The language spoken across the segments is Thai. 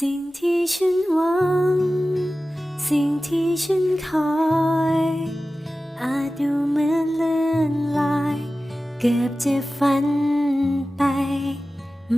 สิ่งที่ฉันหวัง สิ่งที่ฉันคอย อาจดูเหมือนเลื่อนลอย เกือบจะฝันไป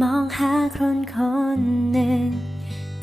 มองหาคนคนหนึ่ง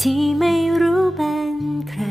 ที่ไม่รู้เป็นใคร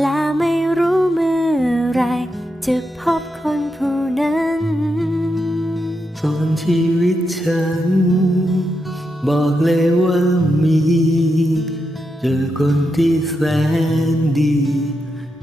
และไม่รู้เมื่อไร จะพบคนผู้นั้นส่วนชีวิตฉัน บอกเลยว่ามี เจอคนที่แสนดี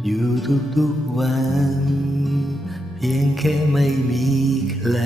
อยู่ทุกๆวัน เพียงแค่ไม่มีใคร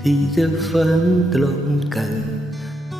ที่จะฝันตรงกัน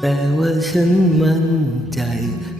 แต่ว่าฉันมั่นใจ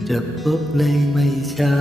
จะพบในไม่ช้า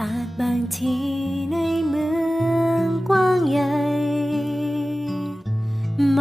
อาจบางที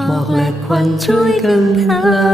หมอกและและควันช่วยกันพลา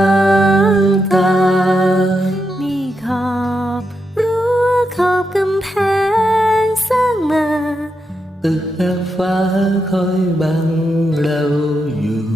งตา มีขอบรั้วขอบกำแพงสร้างมา ตึกแฟ้าคอยบังเราอยู่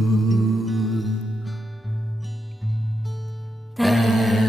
แต่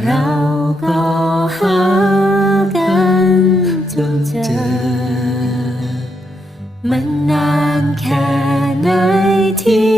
เราก็หากันจนเจอ มันนานแค่ไหนที่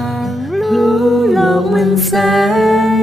แส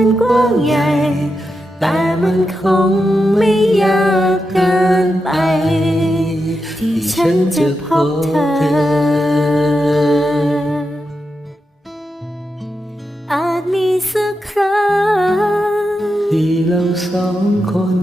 นกว้างใหญ่ แต่มันคงไม่ยากเกินไป ที่ฉันจะพบเธอ อาจมีสักครั้งที่เราสองคน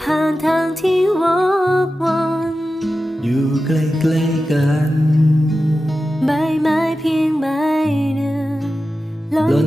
ผ่านทางที่วอกวนอยู่ใกล้ๆกัน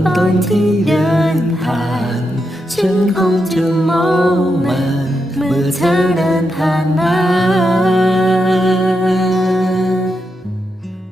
ตอนที่เดินผ่าน ฉันคงจะมองมันเมื่อเธอเดินผ่านมา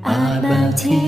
อาจบางที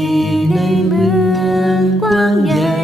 ในเมืองกว้างใหญ่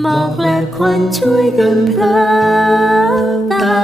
หมอกและควันช่วยกันพลางตา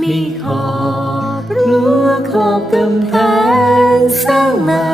มีขอบรั้วขอบกำแพงสร้างมา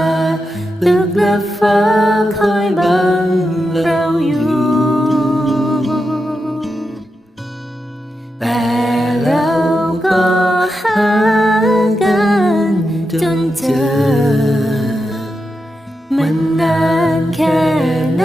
ตึกและฟ้าคอย บังเราอยู่ แต่เราก็หากันจนเจอ มันนานแค่ไหน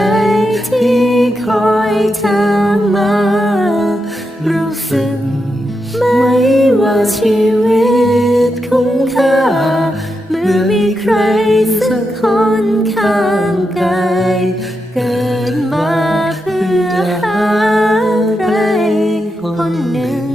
ที่คอยเธอมา รู้สึกไหมว่าชีวิตคุ้มค่า เมื่อมีใครส เกิดมาเพื่อหาใครคนหนึ่ง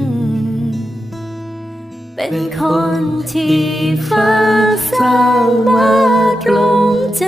เป็นคนที่ฟ้าสร้างมาตรงใจ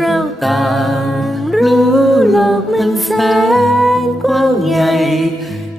เราต่างรู้โลกมันแสนกว้างใหญ่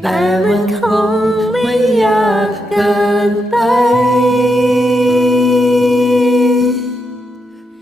แต่มันคงไม่ยากเกินไป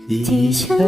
ที่ฉั